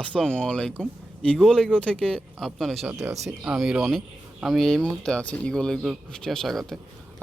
আসসালামু আলাইকুম। ইগোল এগ্রো থেকে আপনাদের সাথে আছি আমি রনি। আমি এই মুহূর্তে আছি ইগোল এগ্রোর কুষ্টিয়া শাখাতে।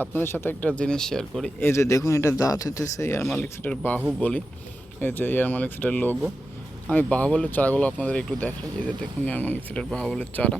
আপনাদের সাথে একটা জিনিস শেয়ার করি। এই যে দেখুন, এটা দাঁত হতেছে এয়ার মালিক সেটার বাহু বলি এই যে এয়ার মালিক সেটার লোগো আমি বাহুবলের চারাগুলো আপনাদের একটু দেখাই। এই যে দেখুন এয়ার মালিক সেটার বাহুবলের চারা।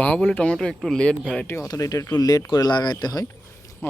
বাহুবলী টমেটো একটু লেট ভ্যারাইটি অর্থাৎ এটা একটু লেট করে লাগাইতে হয়।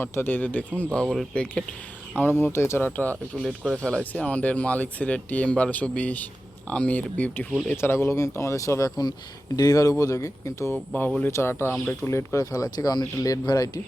অর্থাৎ এই যে দেখুন, বাহুবলের প্যাকেট আমরা মূলত এই চারাটা একটু লেট করে ফেলাইছি। আমাদের মালিক সিলেট টিএম বারোশো বিশ আমির বিউটিফুল এই চারাগুলো কিন্তু আমাদের সব এখন ডেলিভারি উপযোগী। কিন্তু বাহুবলীর চারাটা আমরা একটু লেট করে ফেলাচ্ছি, কারণ এটা লেট ভ্যারাইটি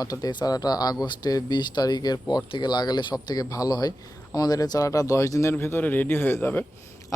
অর্থাৎ এই চারাটা আগস্টের বিশ তারিখের পর থেকে লাগালে সব থেকে ভালো হয়। আমাদের এই চারাটা দশ দিনের ভিতরে রেডি হয়ে যাবে।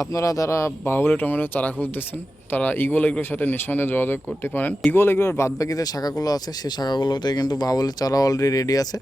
আপনারা যারা বাহুবলী টমেটো চারা খুঁজতেছেন, তারা ইগোল এগুলোর সাথে নিঃসন্দেহে যোগাযোগ করতে পারেন। ইগোল এগুলোর বাদবাকি যে শাখাগুলো আছে, সেই শাখাগুলোতে কিন্তু বাহুবলীর চারা অলরেডি রেডি আছে।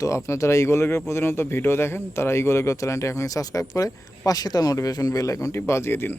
তো আপনারা যারা ইগোলোগ্রাফ প্রতিনিয়ত ভিডিও দেখেন, তারা ইগোলোগ্রাফ চ্যানেলটি এখনই সাবস্ক্রাইব করে পাশে তার নোটিফিকেশন বেল আইকনটি বাজিয়ে দিন।